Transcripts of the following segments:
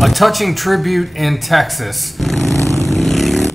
A touching tribute in Texas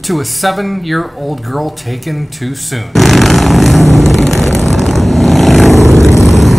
to a seven year old girl taken too soon.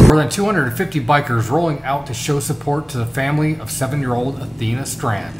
More than 250 bikers rolling out to show support to the family of seven year old Athena Strand.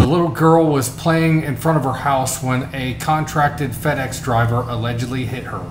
The little girl was playing in front of her house when a contracted FedEx driver allegedly hit her.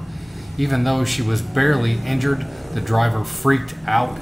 Even though she was barely injured, the driver freaked out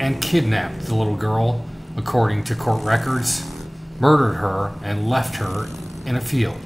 and kidnapped the little girl, according to court records, murdered her, and left her in a field.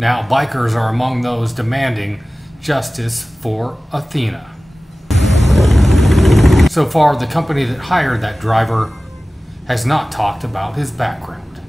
Now, bikers are among those demanding justice for Athena. So far, the company that hired that driver has not talked about his background.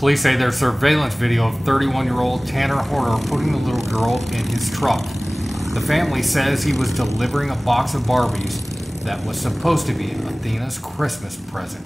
Police say there's surveillance video of 31 year old Tanner Horner putting the little girl in his truck. The family says he was delivering a box of Barbies that was supposed to be Athena's Christmas present.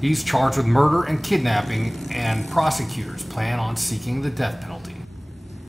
He's charged with murder and kidnapping, and prosecutors plan on seeking the death penalty.